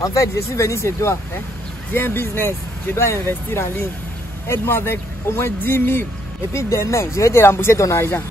En fait, je suis venu chez toi. Hein? J'ai un business. Je dois investir en ligne. Aide-moi avec au moins 10 000. Et puis demain, je vais te rembourser ton argent.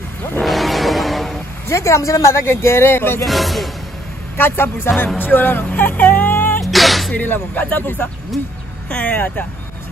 Je vais te rembourser même avec intérêt. 400 pour ça même. Tu es là, non? Tu là, mon gars. 400 pour ça Oui. Attends,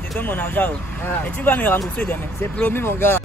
je te donne mon argent. oh. Ah. Et tu vas me rembourser demain. C'est promis, mon gars.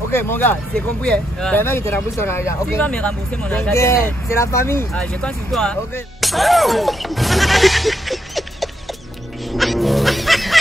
Ok, mon gars, c'est compris. Hein? Ouais. Demain, il te rembourse ton argent. Ok. Tu vas me rembourser mon argent T'inquiète, c'est la famille. Ah, je compte sur toi. hein. Ok.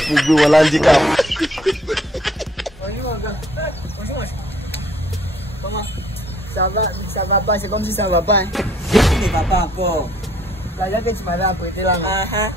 Gbogbo wọn handicap. Bonjour, mon gars. Bonjour, mon. Comment Ça va, ça va pas, c'est comme si ça va pas. Hein. Tu ne vas pas encore. L'argent que tu m'avais apprêté là, Ah, ah.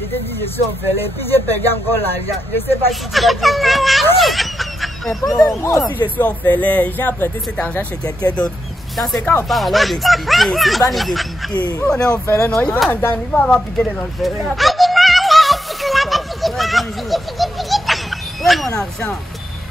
Je t'ai dit, je suis orphelin, puis j'ai perdu encore l'argent. Je sais pas si tu vas dire. Moi aussi je suis orphelin. J'ai apprêté cet argent chez quelqu'un d'autre. Dans ce cas, on part alors l'expliquer. Tu vas nous expliquer. On est orphelin, non Il va entendre, il va avoir piqué des orphelins. Où est mon argent?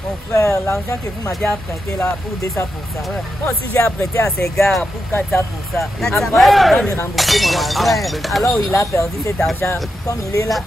Mon frère, l'argent que vous m'avez apprêté là pour 200 pour ça. Ouais. Moi aussi j'ai apprêté à ces gars pour 400 pour ça. 400 Après, il va me rembourser mon argent. Alors il a perdu cet argent. Comme il est là,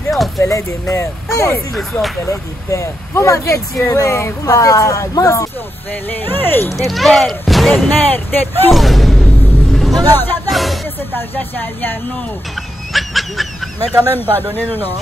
il est orphelin des mères. Moi Hey. aussi je suis orphelin des pères. Vous m'avez tu tué, vous m'avez tué. Moi aussi, je suis orphelin. Hey. Des pères, des mères, de tout. Je Regarde. n'avais apporté cet argent chez Aliano. Mais quand même, pardonnez-nous, non?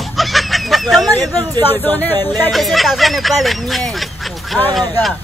Comment je peux vous pardonner pour ça que cet argent n'est pas le mien? Ah, gars.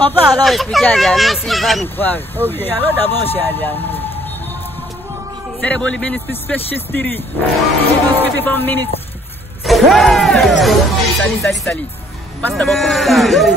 On peut alors expliquer à Aliano s'il va nous croire. Ok. Alors d'abord chez Aliano. Cerebral minutes special theory. It was 54 minutes. Salut, salut, salut. Passe d'abord comme ça. Qu'est-ce qu'il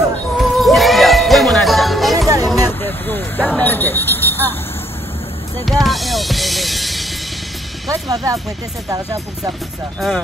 y a Où est mon des gros. Quelle merde Ah, ce gars est. Quand tu m'avais apprêté cet argent pour ça, pour ça, Hein?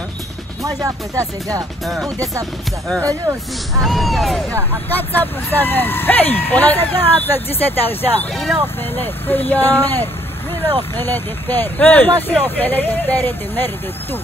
moi j'ai apprêté à ce gars pour 200 pour ça. Ah. Et lui aussi a apprêté à ce gars à 400 pour ça? Même. Hey On a... Ce gars a perdu cet argent. Il est orphelin Et il y a- des mères. Lui. Hey. Moi, je suis orphelin des pères et de tout.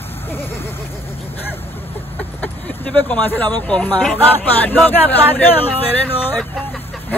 Je vais commencer d'abord comment Mon gars, pardon. Mon gars, pour l'amour des pardon, non. orphelins, non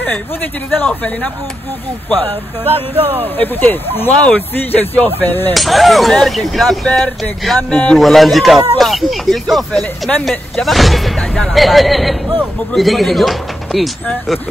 Hey, vous utilisez l'orphelinat pour, pour, pour quoi Pardon. Écoutez, moi aussi je suis orphelin. De mère, de grand-père, de grand-mère. Handicap. Quoi Je suis orphelin. Même, j'avais prêté cet argent là-bas. Mon propriétaire,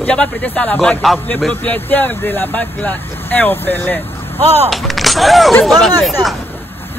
J'avais prêté ça à la God banque. Le propriétaire de la banque là est orphelin. Ho! Mama sa!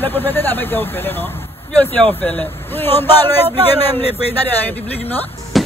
Le potpete tabak ya ofele non? Yo si ya ofele. On pa lo esplike menm le prezident de la republik non?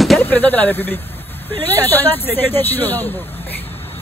Kel prezident de la republik? Felix Atlantis e kel di Chilombo.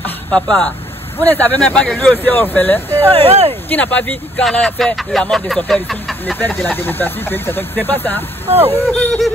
Ah, papa! Vous ne savez même pas que lui aussi est orphelin. Hey. Qui n'a pas vu quand on a fait la mort de son père ici, le père de la démocratie, Félix C'est pas ça Oh,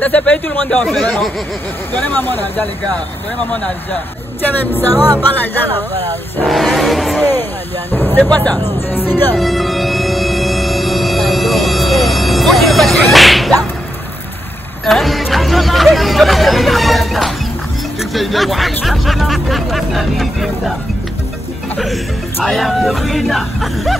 Dans ce pays, tout le monde est orphelin, non? Donnez-moi mon argent, les gars. Donnez-moi mon argent. Tu as même ça, on va pas l'argent, non? voilà, ça. C'est quoi ça. C'est gars. Vous qui me faites ça Hein? Il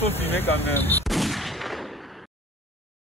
faut filmer quand même.